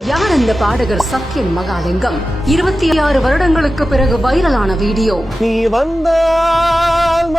யார் இந்த பாடகர் சத்யன் மகாலிங்கம்? இருபத்தி ஆறு வருடங்களுக்கு பிறகு வைரலான வீடியோ. நீ வந்தால்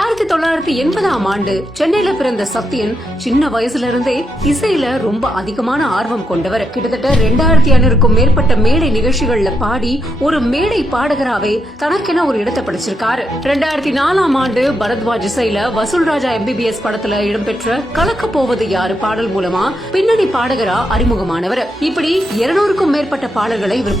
ஆயிரத்தி தொள்ளாயிரத்தி எண்பதாம் ஆண்டு சென்னையில பிறந்த சத்யன் சின்ன வயசுல இருந்தே இசையில ரொம்ப அதிகமான ஆர்வம் கொண்டவர். கிட்டத்தட்ட ரெண்டாயிரத்தி ஐநூறுக்கும் மேற்பட்ட மேடை நிகழ்ச்சிகள்ல பாடி ஒரு மேடை பாடகராவே தனக்கென ஒரு இடத்தை படிச்சிருக்காரு. ரெண்டாயிரத்தி நாலாம் ஆண்டு பரத்வாஜ் இசையில வசூல் ராஜா எம்பிபிஎஸ் படத்துல இடம்பெற்ற கலக்க போவது யாரு பாடல் மூலமா பின்னணி பாடகரா அறிமுகமானவர். இப்படி இருநூறுக்கும் மேற்பட்ட பாடல்களை இவர்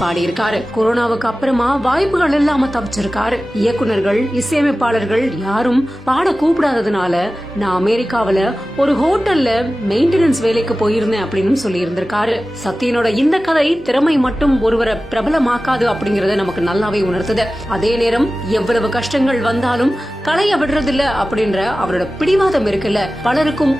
பாடியிருக்காரு. கொரோனாவுக்கு அப்புறமா வாய்ப்புகள் இல்லாம தவிச்சிருக்காரு. இயக்குனர்கள் இசையமைப்பாளர்கள் யாரும் பாட கூப்பிடாததுனால நான் அமெரிக்காவில ஒரு ஹோட்டல்ல மெயின்டெனன்ஸ் வேலைக்கு போயிருந்தேன் அப்படின்னு சொல்லி இருந்திருக்காரு சத்யனோட இந்த கதை திறமை மட்டும் ஒருவரை பிரபலமாக்காது அப்படிங்கறத நமக்கு நல்லாவே உணர்த்துது. அதே நேரம் எவ்வளவு கஷ்டங்கள் வந்தாலும் களைய விடுறதில்ல அப்படின்ற அவரோட பிடிவாதம் இருக்குல்ல பலருக்கும்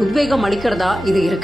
உத்வேகம் அளிக்கிறதா இது இருக்கு.